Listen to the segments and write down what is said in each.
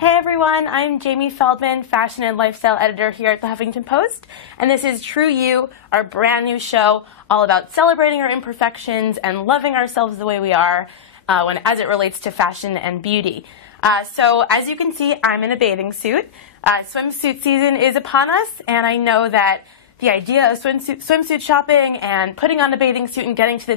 Hey everyone, I'm Jamie Feldman, fashion and lifestyle editor here at the Huffington Post, and this is True You, our brand new show all about celebrating our imperfections and loving ourselves the way we are uh, when, as it relates to fashion and beauty. Uh, so, as you can see, I'm in a bathing suit. Uh, swimsuit season is upon us, and I know that the idea of swimsuit, swimsuit shopping and putting on a bathing suit and getting to the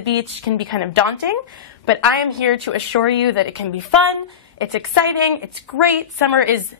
beach can be kind of daunting, but I am here to assure you that it can be fun it's exciting. It's great. Summer is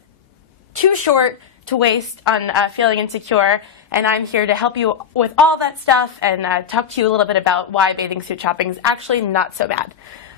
too short to waste on uh, feeling insecure, and I'm here to help you with all that stuff and uh, talk to you a little bit about why bathing suit shopping is actually not so bad.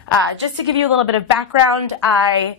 Uh, just to give you a little bit of background, I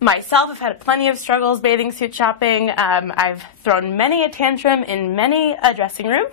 myself have had plenty of struggles bathing suit shopping. Um, I've thrown many a tantrum in many a dressing room,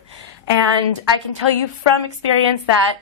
and I can tell you from experience that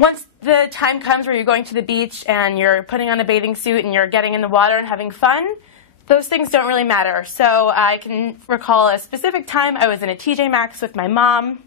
once the time comes where you're going to the beach and you're putting on a bathing suit and you're getting in the water and having fun, those things don't really matter. So I can recall a specific time I was in a TJ Maxx with my mom.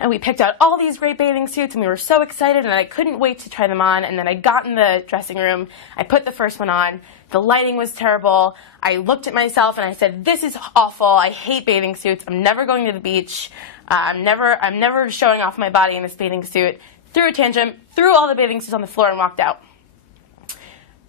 And we picked out all these great bathing suits, and we were so excited, and I couldn't wait to try them on. And then I got in the dressing room, I put the first one on. The lighting was terrible. I looked at myself and I said, "This is awful. I hate bathing suits. I'm never going to the beach. Uh, I'm never, I'm never showing off my body in this bathing suit." Threw a tantrum, threw all the bathing suits on the floor, and walked out.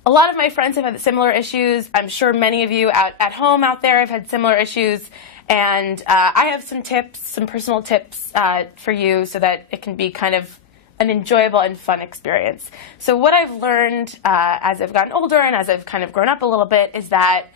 A lot of my friends have had similar issues. I'm sure many of you out at home out there have had similar issues. And uh, I have some tips, some personal tips uh, for you so that it can be kind of an enjoyable and fun experience. So, what I've learned uh, as I've gotten older and as I've kind of grown up a little bit is that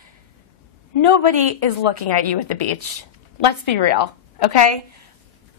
nobody is looking at you at the beach. Let's be real, okay?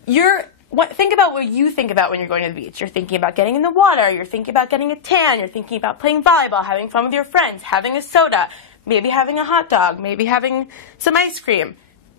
You're what, think about what you think about when you're going to the beach. You're thinking about getting in the water, you're thinking about getting a tan, you're thinking about playing volleyball, having fun with your friends, having a soda, maybe having a hot dog, maybe having some ice cream.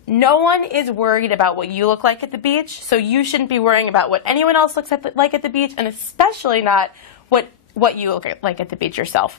No one is worried about what you look like at the beach, so you shouldn't be worrying about what anyone else looks at like at the beach, and especially not what, what you look like at the beach yourself.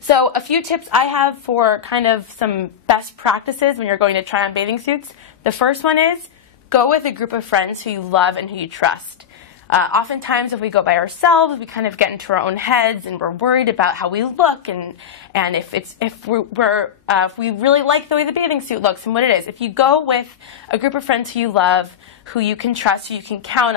So, a few tips I have for kind of some best practices when you're going to try on bathing suits. The first one is go with a group of friends who you love and who you trust. Uh, oftentimes, if we go by ourselves, we kind of get into our own heads, and we're worried about how we look, and and if it's if we're, we're uh, if we really like the way the bathing suit looks and what it is. If you go with a group of friends who you love, who you can trust, who you can count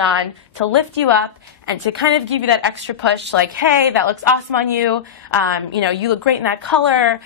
on to lift you up and to kind of give you that extra push, like, hey, that looks awesome on you. Um, you know, you look great in that color.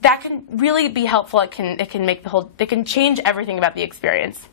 That can really be helpful. It can it can make the whole it can change everything about the experience.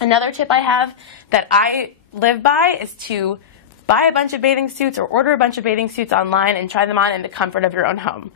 Another tip I have that I live by is to buy a bunch of bathing suits or order a bunch of bathing suits online and try them on in the comfort of your own home.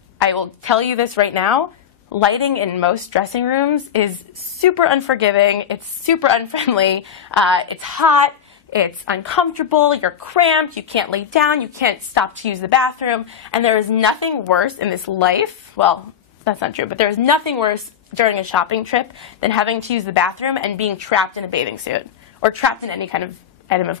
I will tell you this right now lighting in most dressing rooms is super unforgiving, it's super unfriendly, uh, it's hot. It's uncomfortable, you're cramped, you can't lay down, you can't stop to use the bathroom, and there is nothing worse in this life. Well, that's not true, but there is nothing worse during a shopping trip than having to use the bathroom and being trapped in a bathing suit or trapped in any kind of item of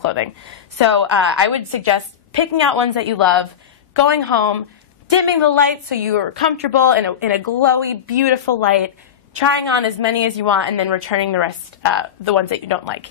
clothing. So uh, I would suggest picking out ones that you love, going home, dimming the light so you are comfortable in a, in a glowy, beautiful light, trying on as many as you want, and then returning the rest, uh, the ones that you don't like.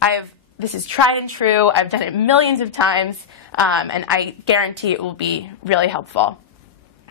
I've this is tried and true. I've done it millions of times, um, and I guarantee it will be really helpful.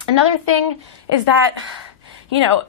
Another thing is that, you know,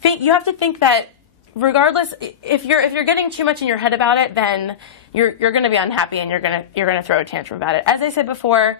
think you have to think that regardless if you're if you're getting too much in your head about it, then you're you're going to be unhappy and you're going to you're going to throw a tantrum about it. As I said before,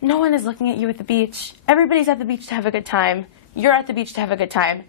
no one is looking at you at the beach. Everybody's at the beach to have a good time. You're at the beach to have a good time.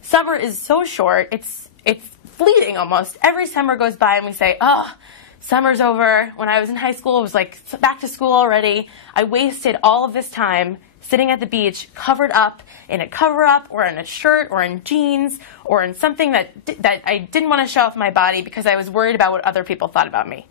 Summer is so short. It's it's fleeting almost. Every summer goes by and we say, "Oh, summer's over." When I was in high school, it was like back to school already. I wasted all of this time sitting at the beach covered up in a cover up or in a shirt or in jeans or in something that, that I didn't want to show off my body because I was worried about what other people thought about me.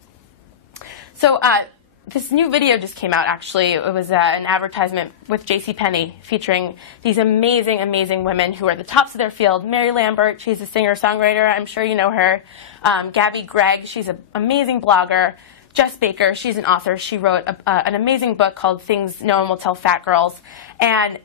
So, uh, this new video just came out actually. It was uh, an advertisement with JCPenney featuring these amazing, amazing women who are the tops of their field. Mary Lambert, she's a singer songwriter, I'm sure you know her. Um, Gabi Gregg, she's an amazing blogger. Jes Baker, she's an author. She wrote a, uh, an amazing book called Things No One Will Tell Fat Girls. And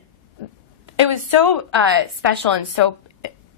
it was so uh, special and so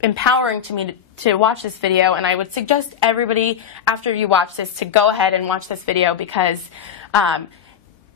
empowering to me to, to, watch this video. And I would suggest everybody, after you watch this, to go ahead and watch this video because um,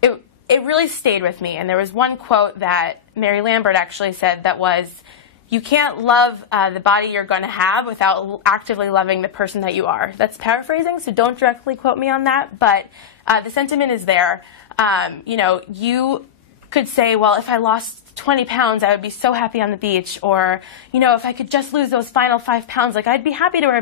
it, it really stayed with me. And there was one quote that Mary Lambert actually said that was, you can't love uh, the body you're going to have without actively loving the person that you are. That's paraphrasing, so don't directly quote me on that, but uh, the sentiment is there. Um, you know, you could say, well, if I lost 20 pounds, I would be so happy on the beach, or, you know, if I could just lose those final five pounds, like I'd be happy to wear a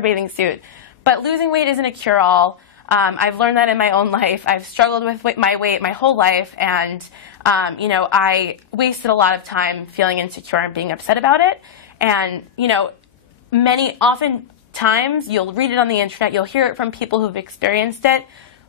bathing suit. But losing weight isn't a cure all. Um, I've learned that in my own life. I've struggled with my weight my whole life, and um, you know, I wasted a lot of time feeling insecure and being upset about it. And you know, many often times you'll read it on the internet, you'll hear it from people who've experienced it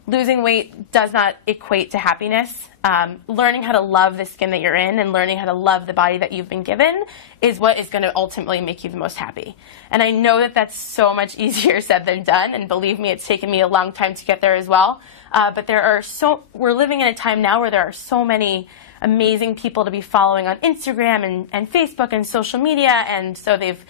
losing weight does not equate to happiness. Um, learning how to love the skin that you're in and learning how to love the body that you've been given is what is going to ultimately make you the most happy. And I know that that's so much easier said than done. And believe me, it's taken me a long time to get there as well. Uh, but there are so we're living in a time now where there are so many amazing people to be following on Instagram and, and Facebook and social media, and so they've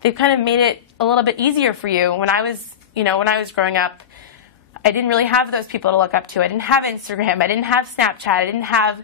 they've kind of made it a little bit easier for you. When I was you know when I was growing up I didn't really have those people to look up to. I didn't have Instagram. I didn't have Snapchat. I didn't have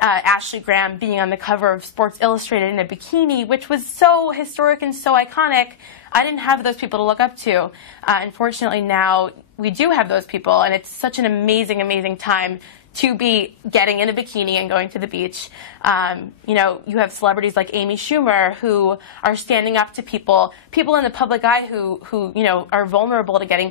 uh, Ashley Graham being on the cover of Sports Illustrated in a bikini, which was so historic and so iconic. I didn't have those people to look up to. Uh, unfortunately, now we do have those people, and it's such an amazing, amazing time to be getting in a bikini and going to the beach. Um, you know, you have celebrities like Amy Schumer who are standing up to people, people in the public eye who, who you know, are vulnerable to getting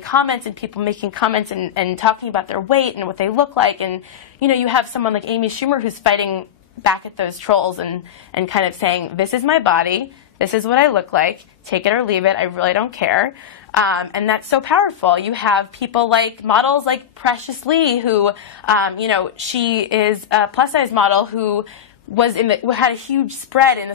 comments and people making comments and, and talking about their weight and what they look like. And, you know, you have someone like Amy Schumer who's fighting back at those trolls and, and kind of saying, this is my body, this is what I look like, take it or leave it, I really don't care. Um, and that's so powerful. You have people like models like Precious Lee, who, um, you know, she is a plus size model who was in the, had a huge spread in the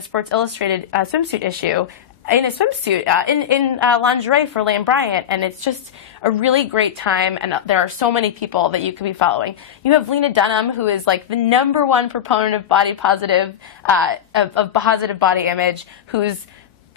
Sports Illustrated uh, swimsuit issue in a swimsuit uh, in in uh, lingerie for Lane Bryant, and it's just a really great time. And there are so many people that you could be following. You have Lena Dunham, who is like the number one proponent of body positive, uh, of, of positive body image, who's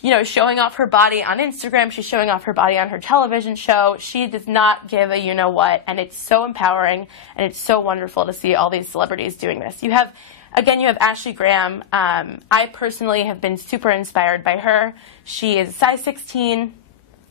you know, showing off her body on Instagram. She's showing off her body on her television show. She does not give a you know what, and it's so empowering and it's so wonderful to see all these celebrities doing this. You have, again, you have Ashley Graham. Um, I personally have been super inspired by her. She is size 16.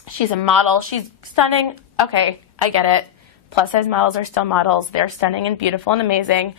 She's a model. She's stunning. Okay, I get it. Plus size models are still models. They're stunning and beautiful and amazing,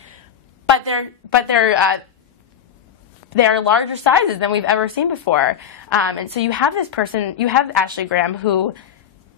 but they're but they're uh, they are larger sizes than we've ever seen before. Um, and so you have this person, you have Ashley Graham, who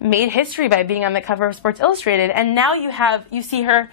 made history by being on the cover of Sports Illustrated, and now you have you see her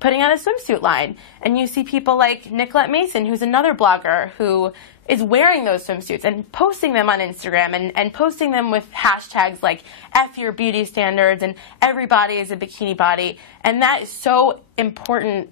putting on a swimsuit line, and you see people like Nicolette Mason, who's another blogger who is wearing those swimsuits and posting them on Instagram and, and posting them with hashtags like F your beauty standards and everybody is a bikini body. And that is so important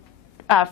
uh,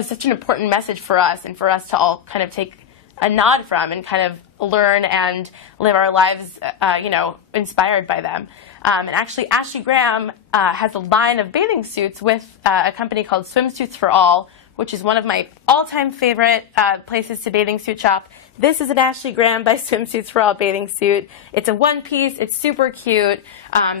such an important message for us and for us to all kind of take a nod from and kind of learn and live our lives, uh, you know, inspired by them. Um, and actually, Ashley Graham uh, has a line of bathing suits with uh, a company called Swimsuits for All, which is one of my all-time favorite uh, places to bathing suit shop. This is an Ashley Graham by Swimsuits for All bathing suit. It's a one piece. It's super cute. Um,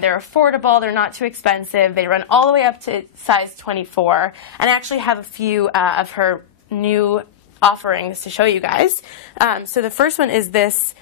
they're affordable. They're not too expensive. They run all the way up to size 24. And I actually have a few uh, of her new offerings to show you guys. Um, so the first one is this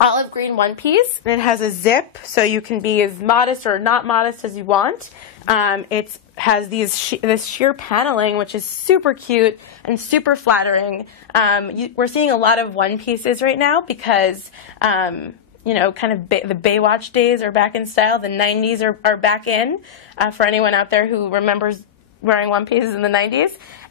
olive green one piece. And it has a zip, so you can be as modest or not modest as you want. Um, it has these she- this sheer paneling, which is super cute and super flattering. Um, you, we're seeing a lot of one pieces right now because. Um, you know, kind of the Baywatch days are back in style. The 90s are, are back in uh, for anyone out there who remembers wearing one pieces in the 90s.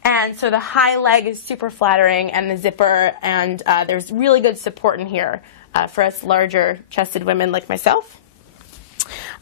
And so the high leg is super flattering and the zipper, and uh, there's really good support in here uh, for us larger chested women like myself.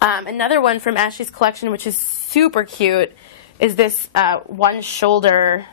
Um, another one from Ashley's collection, which is super cute, is this uh, one shoulder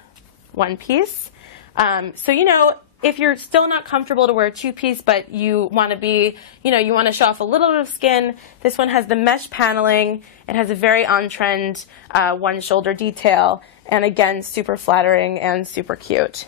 one piece. Um, so, you know, if you're still not comfortable to wear a two piece, but you want to be, you know, you want to show off a little bit of skin, this one has the mesh paneling. It has a very on trend uh, one shoulder detail, and again, super flattering and super cute.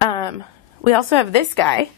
Um, we also have this guy.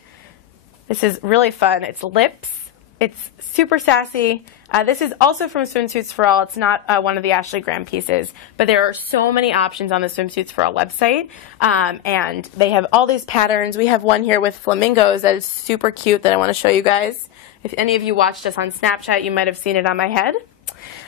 This is really fun. It's lips. It's super sassy. Uh, this is also from Swimsuits for All. It's not uh, one of the Ashley Graham pieces, but there are so many options on the Swimsuits for All website, um, and they have all these patterns. We have one here with flamingos that is super cute that I want to show you guys. If any of you watched us on Snapchat, you might have seen it on my head.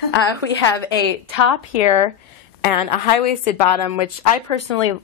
Uh, we have a top here and a high waisted bottom, which I personally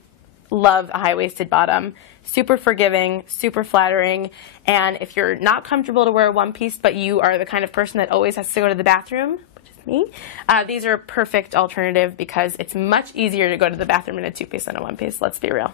love a high waisted bottom. Super forgiving, super flattering, and if you're not comfortable to wear a one piece, but you are the kind of person that always has to go to the bathroom, which is me, uh, these are a perfect alternative because it's much easier to go to the bathroom in a two piece than a one piece, let's be real.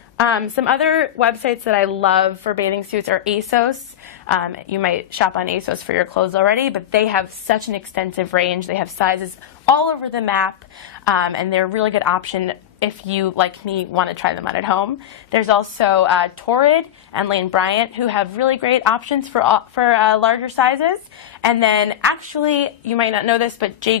Um, some other websites that I love for bathing suits are ASOS. Um, you might shop on ASOS for your clothes already, but they have such an extensive range. They have sizes all over the map, um, and they're a really good option if you, like me, want to try them out at home. There's also uh, Torrid and Lane Bryant who have really great options for for uh, larger sizes. And then, actually, you might not know this, but J.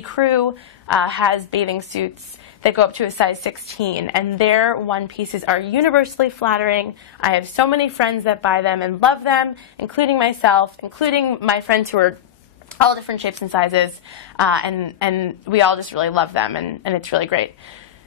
Crew uh, has bathing suits that go up to a size 16, and their one pieces are universally flattering. I have so many friends that buy them and love them, including myself, including my friends who are all different shapes and sizes, uh, and and we all just really love them, and, and it's really great.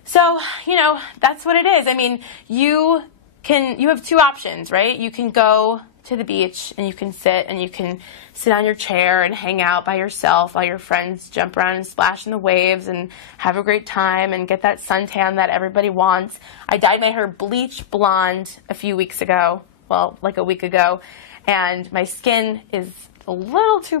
So you know that's what it is. I mean, you can you have two options, right? You can go to the beach and you can sit and you can sit on your chair and hang out by yourself while your friends jump around and splash in the waves and have a great time and get that suntan that everybody wants. I dyed my hair bleach blonde a few weeks ago, well, like a week ago, and my skin is a little too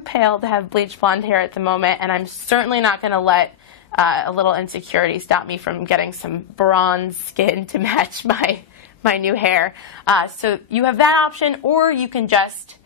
pale to have bleach blonde hair at the moment, and I'm certainly not going to let uh, a little insecurity stop me from getting some bronze skin to match my my new hair. Uh, so you have that option, or you can just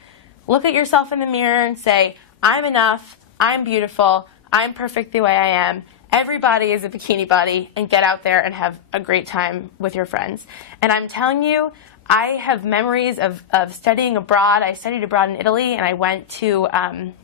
look at yourself in the mirror and say, I'm enough, I'm beautiful, I'm perfect the way I am. Everybody is a bikini body, and get out there and have a great time with your friends. And I'm telling you, I have memories of, of studying abroad. I studied abroad in Italy, and I went to um,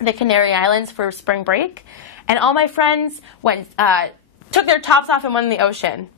the Canary Islands for spring break. And all my friends went, uh, took their tops off and went in the ocean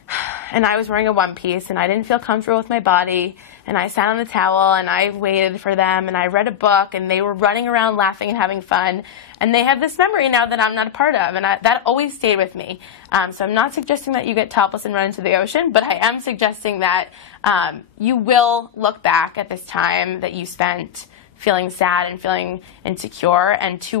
and I was wearing a one piece and I didn't feel comfortable with my body and I sat on the towel and I waited for them and I read a book and they were running around laughing and having fun and they have this memory now that I'm not a part of and I, that always stayed with me. Um, so I'm not suggesting that you get topless and run into the ocean, but I am suggesting that um, you will look back at this time that you spent feeling sad and feeling insecure and too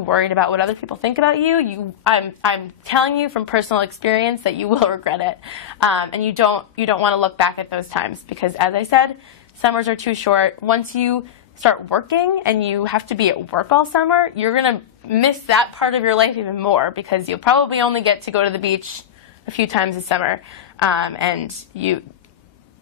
worried about what other people think about you, you I'm, I'm telling you from personal experience that you will regret it. Um, and you don't, you don't want to look back at those times because, as I said, summers are too short. Once you start working and you have to be at work all summer, you're going to miss that part of your life even more because you'll probably only get to go to the beach a few times a summer. Um, and you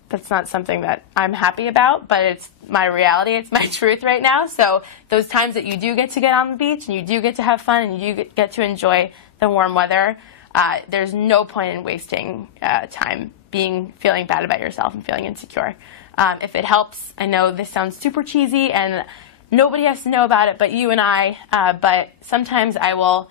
that's not something that I'm happy about, but it's my reality. It's my truth right now. So those times that you do get to get on the beach and you do get to have fun and you get to enjoy the warm weather, uh, there's no point in wasting uh, time being feeling bad about yourself and feeling insecure. Um, if it helps, I know this sounds super cheesy and nobody has to know about it but you and I. Uh, but sometimes I will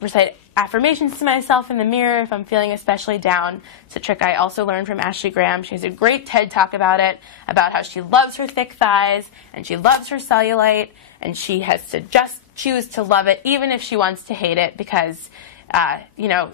recite affirmations to myself in the mirror if I'm feeling especially down. It's a trick I also learned from Ashley Graham. She has a great TED talk about it, about how she loves her thick thighs and she loves her cellulite, and she has to just choose to love it, even if she wants to hate it, because uh, you know,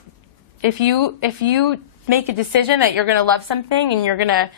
if you if you make a decision that you're going to love something and you're going to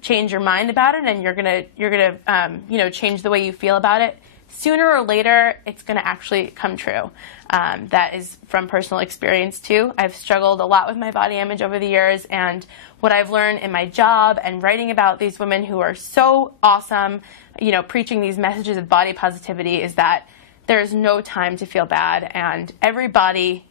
change your mind about it and you're going to you're going to um, you know change the way you feel about it sooner or later it's going to actually come true. Um, that is from personal experience too. I've struggled a lot with my body image over the years, and what I've learned in my job and writing about these women who are so awesome, you know, preaching these messages of body positivity is that there is no time to feel bad, and every body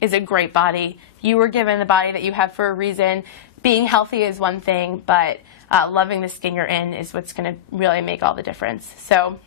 is a great body. You were given the body that you have for a reason. Being healthy is one thing, but uh, loving the skin you're in is what's going to really make all the difference. So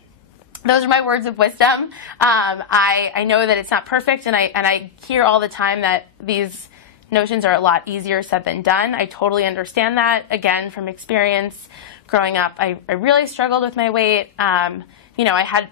those are my words of wisdom. Um, I, I know that it's not perfect, and I, and I hear all the time that these notions are a lot easier said than done. I totally understand that, again, from experience growing up. I, I really struggled with my weight. Um, you know, I had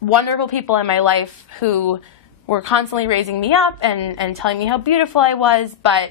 wonderful people in my life who were constantly raising me up and, and telling me how beautiful I was, but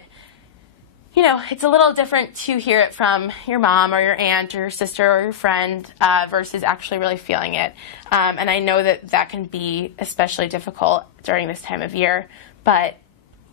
you know, it's a little different to hear it from your mom or your aunt or your sister or your friend uh, versus actually really feeling it. Um, and I know that that can be especially difficult during this time of year. But,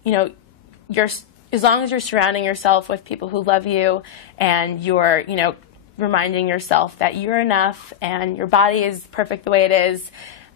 you know, you're, as long as you're surrounding yourself with people who love you and you're, you know, reminding yourself that you're enough and your body is perfect the way it is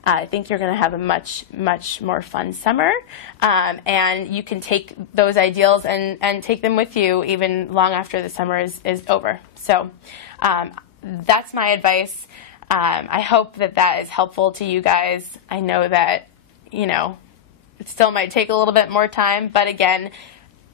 I think you're going to have a much, much more fun summer. Um, and you can take those ideals and, and take them with you even long after the summer is, is over. So um, that's my advice. Um, I hope that that is helpful to you guys. I know that, you know, it still might take a little bit more time, but again,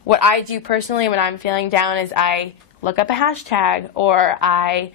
what I do personally when I'm feeling down is I look up a hashtag or I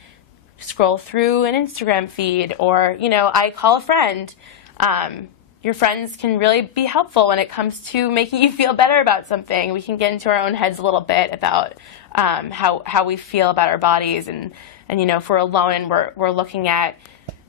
scroll through an Instagram feed or, you know, I call a friend. Um, your friends can really be helpful when it comes to making you feel better about something. We can get into our own heads a little bit about um, how, how we feel about our bodies. And, and, you know, if we're alone and we're, we're looking at,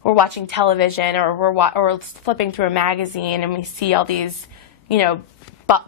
we're watching television or we're, wa- or we're flipping through a magazine and we see all these, you know,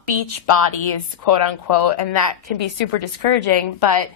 beach bodies, quote unquote, and that can be super discouraging. But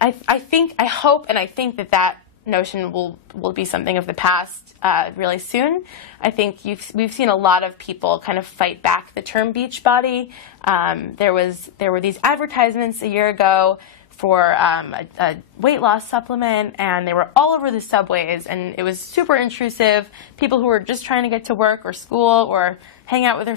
I, I think, I hope, and I think that that notion will will be something of the past uh, really soon. I think we've seen a lot of people kind of fight back the term beach body. Um, there was there were these advertisements a year ago for um, a, a, weight loss supplement, and they were all over the subways, and it was super intrusive. People who were just trying to get to work or school or hang out with their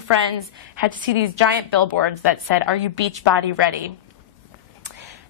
friends had to see these giant billboards that said, "Are you beach body ready?"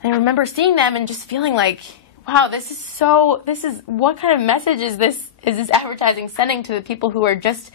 And I remember seeing them and just feeling like, wow, this is so, this is, what kind of message is this, is this advertising sending to the people who are just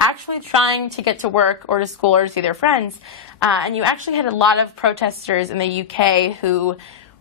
actually trying to get to work or to school or to see their friends? Uh, and you actually had a lot of protesters in the UK who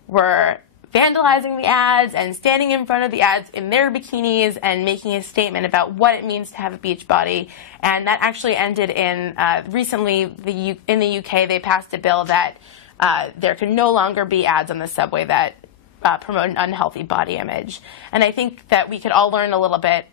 were vandalizing the ads and standing in front of the ads in their bikinis and making a statement about what it means to have a beach body. And that actually ended in uh, recently the U- in the UK they passed a bill that uh, there can no longer be ads on the subway that uh, promote an unhealthy body image. And I think that we could all learn a little bit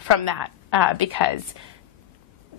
from that uh, because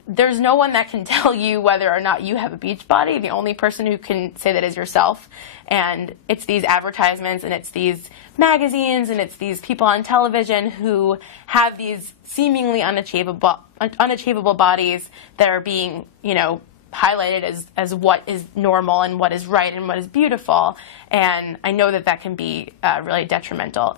there's no one that can tell you whether or not you have a beach body. The only person who can say that is yourself. And it's these advertisements and it's these magazines and it's these people on television who have these seemingly unachievable, unachievable bodies that are being, you know, highlighted as, as what is normal and what is right and what is beautiful. And I know that that can be uh, really detrimental.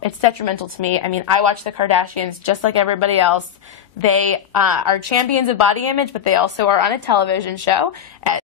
It's detrimental to me. I mean, I watch the Kardashians just like everybody else. They uh, are champions of body image, but they also are on a television show. And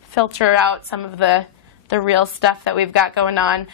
filter out some of the, the real stuff that we've got going on.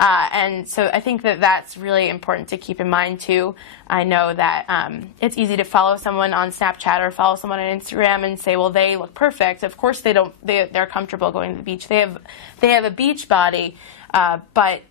Uh, and so I think that that's really important to keep in mind too. I know that um, it's easy to follow someone on Snapchat or follow someone on Instagram and say, well, they look perfect. Of course, they don't. They, they're comfortable going to the beach. They have they have a beach body, uh, but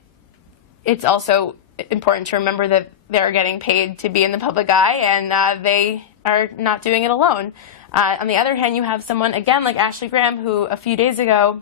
it's also important to remember that they're getting paid to be in the public eye, and uh, they are not doing it alone. Uh, on the other hand, you have someone again like Ashley Graham, who a few days ago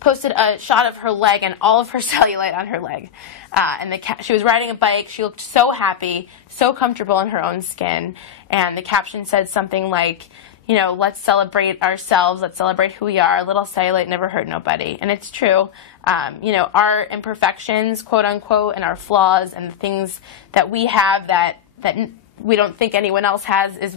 posted a shot of her leg and all of her cellulite on her leg. Uh, and the ca- she was riding a bike. She looked so happy, so comfortable in her own skin. And the caption said something like, you know, let's celebrate ourselves. Let's celebrate who we are. A little cellulite never hurt nobody. And it's true. Um, you know, our imperfections, quote unquote, and our flaws and the things that we have that, that we don't think anyone else has is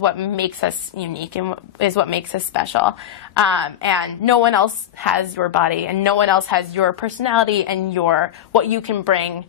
what makes us unique and is what makes us special. Um, and no one else has your body, and no one else has your personality and your what you can bring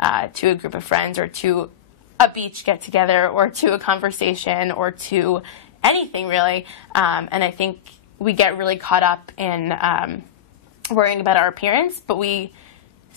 uh, to a group of friends or to a beach get together or to a conversation or to anything really. Um, and I think we get really caught up in um, worrying about our appearance, but we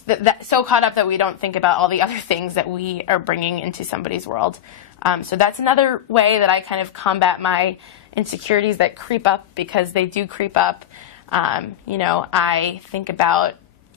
that, so caught up that we don't think about all the other things that we are bringing into somebody's world. Um, so that's another way that I kind of combat my insecurities that creep up because they do creep up. Um, you know, I think about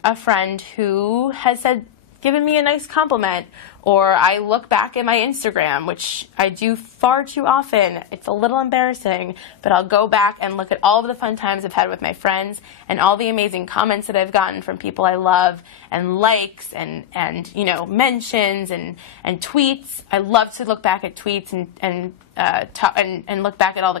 a friend who has said, given me a nice compliment, or I look back at my Instagram, which I do far too often. It's a little embarrassing, but I'll go back and look at all of the fun times I've had with my friends and all the amazing comments that I've gotten from people I love and likes and, and you know, mentions and, and tweets. I love to look back at tweets and, and, uh, and, and look back at all the,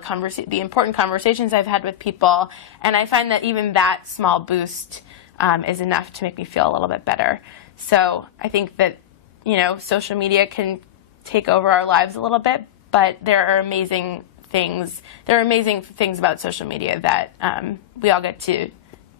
conversa- the important conversations I've had with people. And I find that even that small boost um, is enough to make me feel a little bit better. So I think that you know, social media can take over our lives a little bit, but there are amazing things. There are amazing things about social media that um, we all get to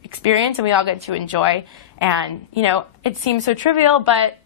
experience and we all get to enjoy. And you know, it seems so trivial, but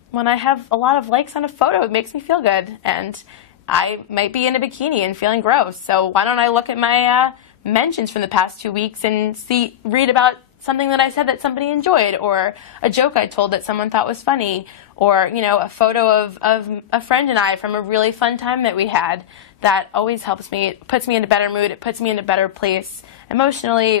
when I have a lot of likes on a photo, it makes me feel good. And I might be in a bikini and feeling gross. So why don't I look at my uh, mentions from the past two weeks and see, read about something that I said that somebody enjoyed, or a joke I told that someone thought was funny, or you know a photo of, of a friend and I from a really fun time that we had. That always helps me. It puts me in a better mood. It puts me in a better place emotionally,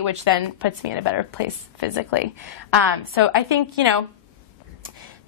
which then puts me in a better place physically. Um, so I think you know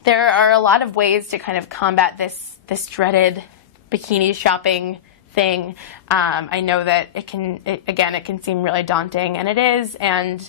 there are a lot of ways to kind of combat this this dreaded bikini shopping thing. Um, I know that it can, it, again, it can seem really daunting, and it is. And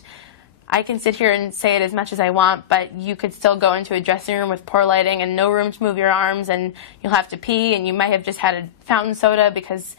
I can sit here and say it as much as I want, but you could still go into a dressing room with poor lighting and no room to move your arms, and you'll have to pee, and you might have just had a fountain soda because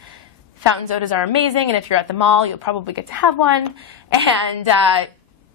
fountain sodas are amazing, and if you're at the mall, you'll probably get to have one, and uh,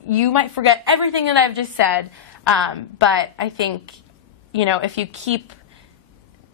you might forget everything that I've just said. Um, but I think, you know, if you keep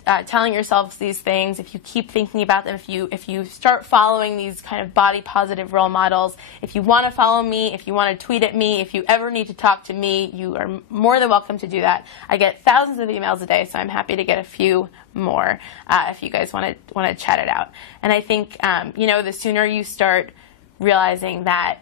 uh, telling yourselves these things, if you keep thinking about them, if you if you start following these kind of body positive role models, if you want to follow me, if you want to tweet at me, if you ever need to talk to me, you are more than welcome to do that. I get thousands of emails a day, so I'm happy to get a few more uh, if you guys want to want to chat it out. And I think um, you know the sooner you start realizing that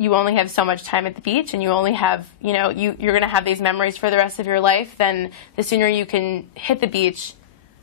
you only have so much time at the beach and you only have, you know, you, you're going to have these memories for the rest of your life, then the sooner you can hit the beach,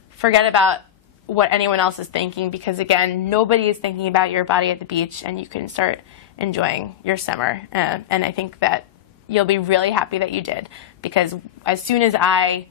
forget about what anyone else is thinking because, again, nobody is thinking about your body at the beach and you can start enjoying your summer. Uh, and I think that you'll be really happy that you did because as soon as I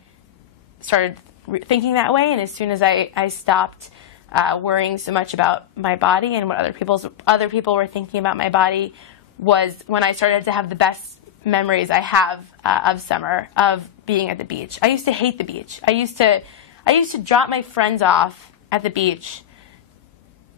started re- thinking that way and as soon as I, I stopped uh, worrying so much about my body and what other people's other people were thinking about my body was when I started to have the best memories I have uh, of summer of being at the beach. I used to hate the beach. I used to I used to drop my friends off at the beach,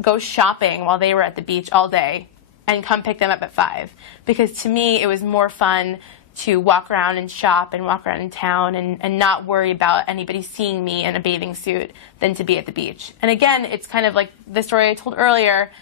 go shopping while they were at the beach all day, and come pick them up at five. Because to me, it was more fun to walk around and shop and walk around in town and, and not worry about anybody seeing me in a bathing suit than to be at the beach. And again, it's kind of like the story I told earlier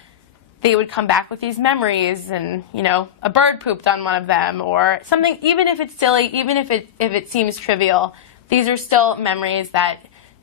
they would come back with these memories and you know a bird pooped on one of them or something even if it's silly even if it if it seems trivial these are still memories that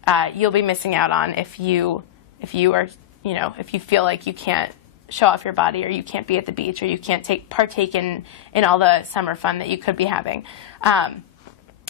uh, you'll be missing out on if you if you are you know if you feel like you can't show off your body or you can't be at the beach or you can't take partake in in all the summer fun that you could be having. Um,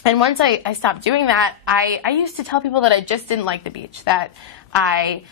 and once I, I stopped doing that I, I used to tell people that I just didn't like the beach that I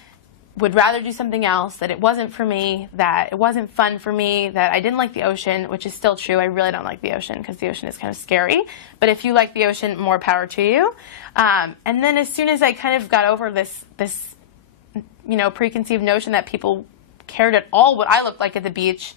would rather do something else, that it wasn't for me, that it wasn't fun for me, that I didn't like the ocean, which is still true. I really don't like the ocean because the ocean is kind of scary. But if you like the ocean, more power to you. Um, and then as soon as I kind of got over this, this, you know, preconceived notion that people cared at all what I looked like at the beach,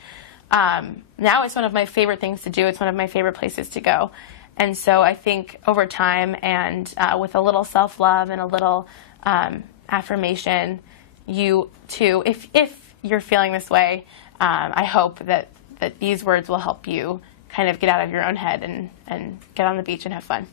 um, now it's one of my favorite things to do. It's one of my favorite places to go. And so I think over time and uh, with a little self love and a little um, affirmation, you too, if, if you're feeling this way, um, I hope that, that these words will help you kind of get out of your own head and, and get on the beach and have fun.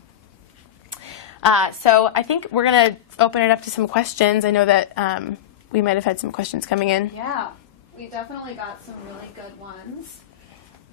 Uh, so I think we're going to open it up to some questions. I know that um, we might have had some questions coming in. Yeah, we definitely got some really good ones.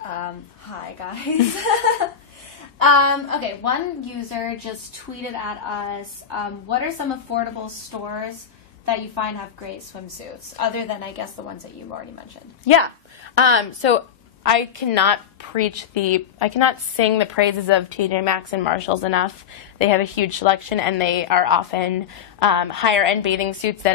Um, hi, guys. um, okay, one user just tweeted at us um, What are some affordable stores that you find have great swimsuits, other than I guess the ones that you've already mentioned? Yeah. Um, so I cannot preach the, I cannot sing the praises of TJ Maxx and Marshalls enough. They have a huge selection, and they are often um, higher end bathing suits that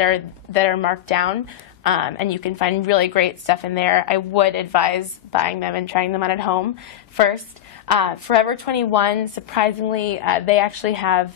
are that are marked down. Um, and you can find really great stuff in there. I would advise buying them and trying them on at home first. Uh, Forever 21, surprisingly, uh, they actually have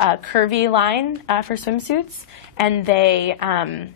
a curvy line uh, for swimsuits, and they um,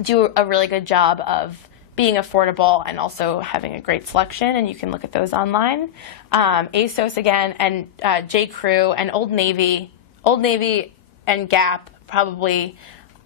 do a really good job of being affordable and also having a great selection, and you can look at those online. Um, ASOS again, and uh, J. Crew, and Old Navy. Old Navy and Gap probably,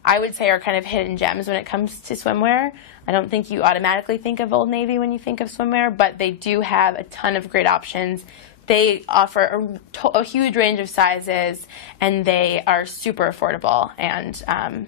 I would say, are kind of hidden gems when it comes to swimwear. I don't think you automatically think of Old Navy when you think of swimwear, but they do have a ton of great options. They offer a, a huge range of sizes, and they are super affordable, and um,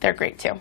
they're great too.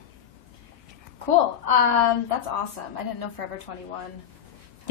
Cool. Um, that's awesome. I didn't know Forever 21 had a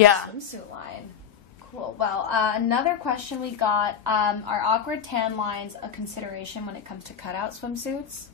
Yeah. swimsuit line. Cool. Well, uh, another question we got: um, Are awkward tan lines a consideration when it comes to cutout swimsuits?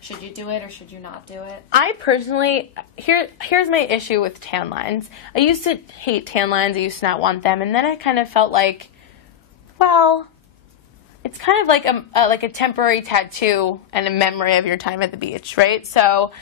Should you do it or should you not do it? I personally here here's my issue with tan lines. I used to hate tan lines. I used to not want them, and then I kind of felt like, well, it's kind of like a, a like a temporary tattoo and a memory of your time at the beach, right? So.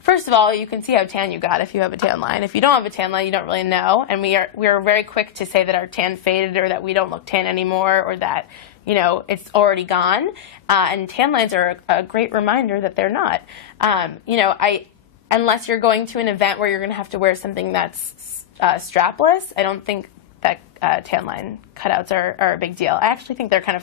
First of all, you can see how tan you got if you have a tan line. If you don't have a tan line, you don't really know. And we are we are very quick to say that our tan faded or that we don't look tan anymore or that you know it's already gone. Uh, and tan lines are a, a great reminder that they're not. Um, you know, I unless you're going to an event where you're going to have to wear something that's uh, strapless, I don't think that uh, tan line cutouts are, are a big deal. I actually think they're kind of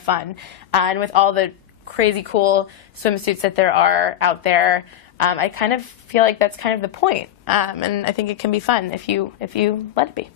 fun. Uh, and with all the crazy cool swimsuits that there are out there, um, I kind of feel like that's kind of the point. Um, and I think it can be fun if you if you let it be.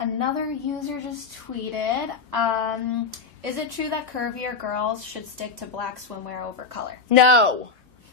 Another user just tweeted: um, Is it true that curvier girls should stick to black swimwear over color? No,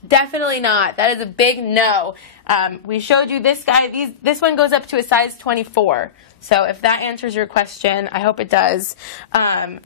definitely not. That is a big no. Um, we showed you this guy. These this one goes up to a size 24. So if that answers your question, I hope it does. Um,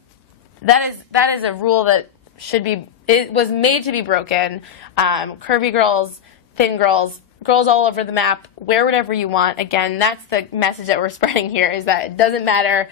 that is that is a rule that should be. It was made to be broken. Um, curvy girls, thin girls, girls all over the map. Wear whatever you want. Again, that's the message that we're spreading here: is that it doesn't matter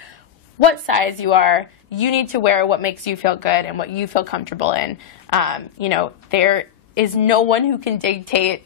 what size you are, you need to wear what makes you feel good and what you feel comfortable in. Um, you know, there is no one who can dictate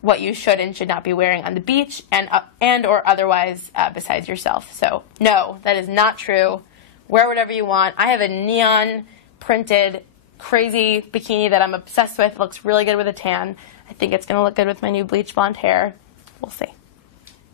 what you should and should not be wearing on the beach and uh, and or otherwise uh, besides yourself. So no, that is not true. Wear whatever you want. I have a neon printed crazy bikini that I'm obsessed with. It looks really good with a tan. I think it's going to look good with my new bleach blonde hair. We'll see.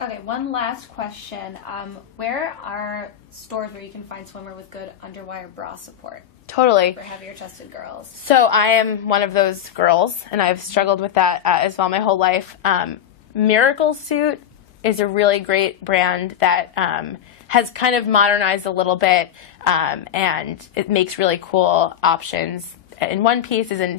Okay, one last question. Um, where are stores where you can find swimwear with good underwire bra support Totally. for heavier chested girls? So I am one of those girls, and I've struggled with that uh, as well my whole life. Um, Miracle Suit is a really great brand that um, has kind of modernized a little bit, um, and it makes really cool options in one piece, is in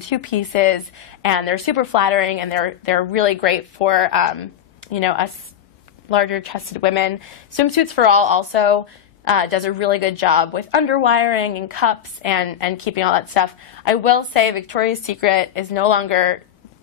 two pieces, and they're super flattering, and they're they're really great for um, you know us larger chested women. Swimsuits for All also uh, does a really good job with underwiring and cups and, and keeping all that stuff. I will say Victoria's Secret is no longer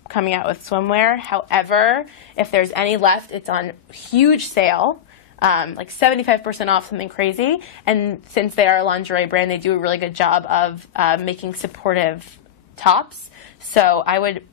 coming out with swimwear. However, if there's any left, it's on huge sale. Um, like 75% off, something crazy. And since they are a lingerie brand, they do a really good job of uh, making supportive tops. So I would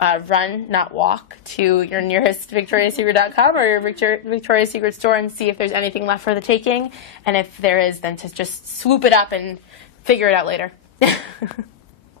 uh, run, not walk, to your nearest VictoriaSecret.com or your Victor- Victoria's Secret store and see if there's anything left for the taking. And if there is, then to just swoop it up and figure it out later.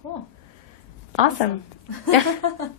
Cool. awesome. but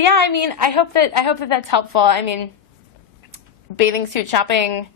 yeah, I mean, I hope that I hope that that's helpful. I mean, bathing suit shopping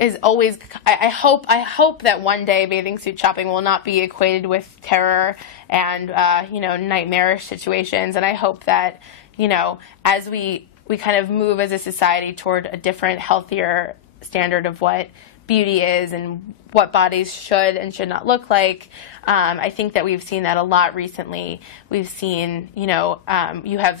is always I, I hope I hope that one day bathing suit shopping will not be equated with terror and uh, you know nightmarish situations and I hope that you know as we we kind of move as a society toward a different healthier standard of what beauty is and what bodies should and should not look like. Um, I think that we've seen that a lot recently. We've seen, you know, um, you have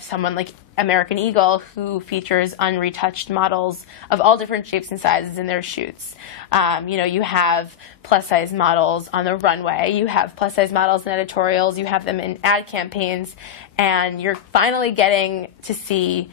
someone like American Eagle who features unretouched models of all different shapes and sizes in their shoots. Um, you know, you have plus size models on the runway, you have plus size models in editorials, you have them in ad campaigns, and you're finally getting to see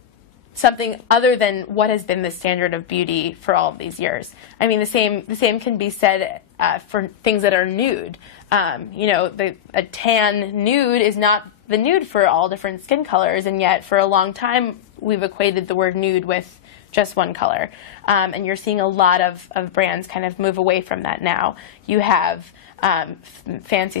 something other than what has been the standard of beauty for all of these years. I mean, the same the same can be said uh, for things that are nude. Um, you know, the a tan nude is not the nude for all different skin colors, and yet for a long time we've equated the word nude with just one color. Um, and you're seeing a lot of, of brands kind of move away from that now. You have um, fancy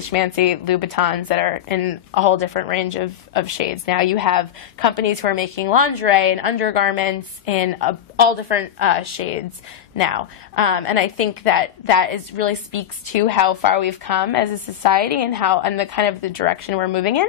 schmancy Louboutins that are in a whole different range of, of shades. Now you have companies who are making lingerie and undergarments in all different uh, shades now. Um, and I think that that is really speaks to how far we've come as a society and how and the kind of the direction we're moving in,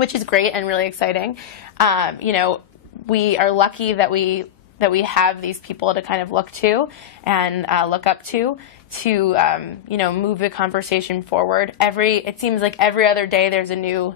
which is great and really exciting. Um, you know, we are lucky that we that we have these people to kind of look to and uh, look up to to um, you know move the conversation forward. Every it seems like every other day there's a new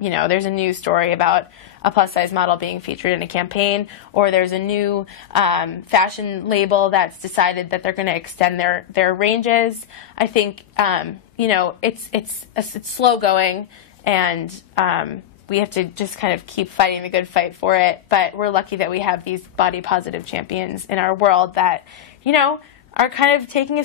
you know there's a new story about a plus size model being featured in a campaign, or there's a new um, fashion label that's decided that they're going to extend their their ranges. I think um, you know it's it's it's slow going, and um, we have to just kind of keep fighting the good fight for it. But we're lucky that we have these body positive champions in our world that you know are kind of taking a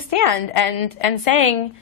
stand and and saying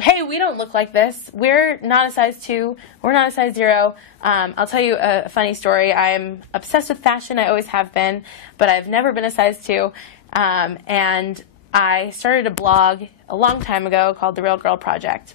hey, we don't look like this. We're not a size two. We're not a size zero. Um, I'll tell you a, funny story. I'm obsessed with fashion. I always have been, but I've never been a size two. Um, and I started a blog a long time ago called The Real Girl Project,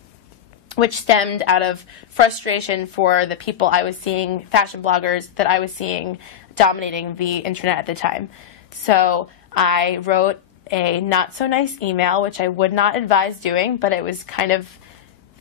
which stemmed out of frustration for the people I was seeing, fashion bloggers that I was seeing dominating the internet at the time. So I wrote a not so nice email, which I would not advise doing, but it was kind of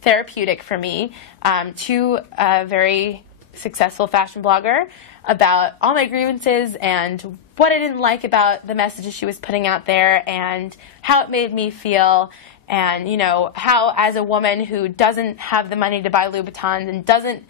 therapeutic for me, um, to a very successful fashion blogger about all my grievances and what I didn't like about the messages she was putting out there and how it made me feel. And, you know, how as a woman who doesn't have the money to buy Louboutins and doesn't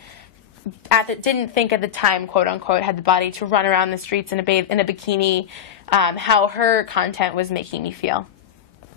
at the, didn't think at the time, quote unquote, had the body to run around the streets in a, ba- in a bikini um, how her content was making me feel.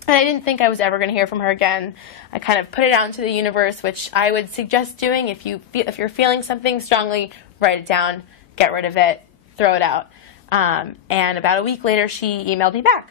And I didn't think I was ever going to hear from her again. I kind of put it out into the universe, which I would suggest doing if you feel, if you're feeling something strongly, write it down, get rid of it, throw it out. Um, and about a week later, she emailed me back,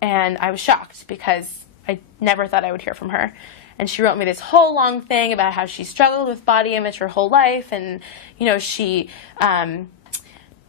and I was shocked because I never thought I would hear from her. And she wrote me this whole long thing about how she struggled with body image her whole life, and you know she um,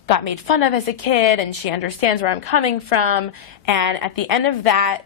got made fun of as a kid and she understands where I'm coming from. And at the end of that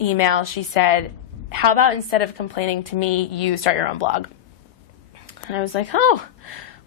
email, she said, How about instead of complaining to me, you start your own blog? And I was like, Oh,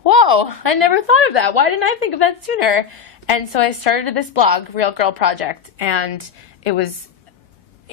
whoa, I never thought of that. Why didn't I think of that sooner? And so I started this blog, Real Girl Project, and it was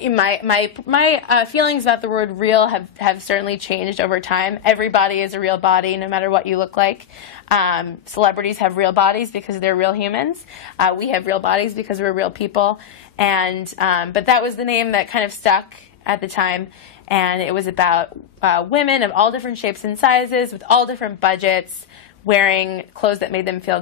my my my uh, feelings about the word real have have certainly changed over time. Everybody is a real body, no matter what you look like. Um, celebrities have real bodies because they're real humans. Uh, we have real bodies because we're real people. And um, but that was the name that kind of stuck at the time, and it was about uh, women of all different shapes and sizes with all different budgets wearing clothes that made them feel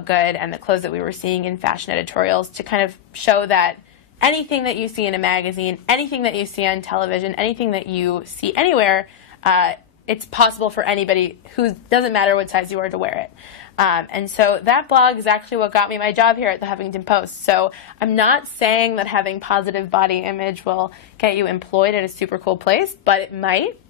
good and the clothes that we were seeing in fashion editorials to kind of show that anything that you see in a magazine, anything that you see on television, anything that you see anywhere, uh, it's possible for anybody who doesn't matter what size you are to wear it. Um, and so that blog is actually what got me my job here at the Huffington Post. So I'm not saying that having positive body image will get you employed at a super cool place, but it might.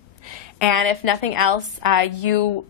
And if nothing else, uh, you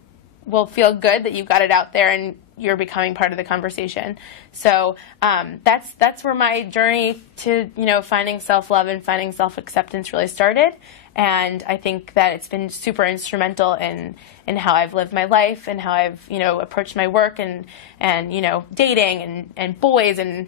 will feel good that you got it out there and you're becoming part of the conversation. So um, that's that's where my journey to you know finding self love and finding self acceptance really started. And I think that it's been super instrumental in in how I've lived my life and how I've you know approached my work and and you know dating and and boys and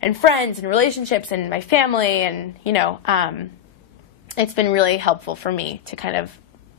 and friends and relationships and my family and you know um, it's been really helpful for me to kind of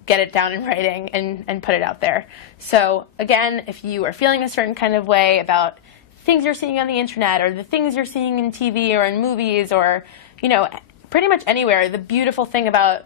get it down in writing and, and put it out there. So, again, if you are feeling a certain kind of way about things you're seeing on the internet or the things you're seeing in TV or in movies or, you know, pretty much anywhere, the beautiful thing about,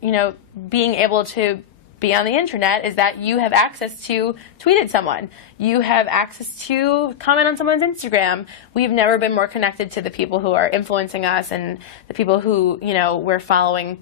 you know, being able to be on the internet is that you have access to tweet at someone. You have access to comment on someone's Instagram. We've never been more connected to the people who are influencing us and the people who, you know, we're following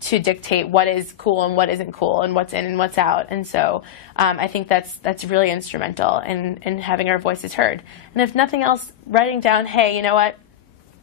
to dictate what is cool and what isn't cool and what's in and what's out. And so um, I think that's that's really instrumental in, in having our voices heard. And if nothing else, writing down, hey, you know what?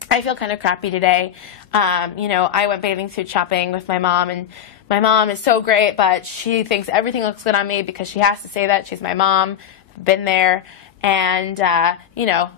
I feel kind of crappy today. Um, you know, I went bathing suit shopping with my mom, and my mom is so great, but she thinks everything looks good on me because she has to say that. She's my mom. Been there. And, uh, you know,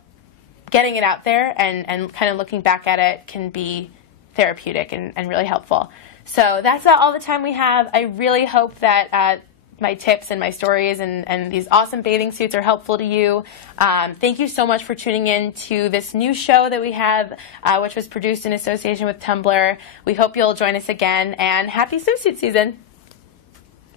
getting it out there and, and kind of looking back at it can be therapeutic and, and really helpful. So that's all the time we have. I really hope that uh, my tips and my stories and, and these awesome bathing suits are helpful to you. Um, thank you so much for tuning in to this new show that we have, uh, which was produced in association with Tumblr. We hope you'll join us again, and happy swimsuit season!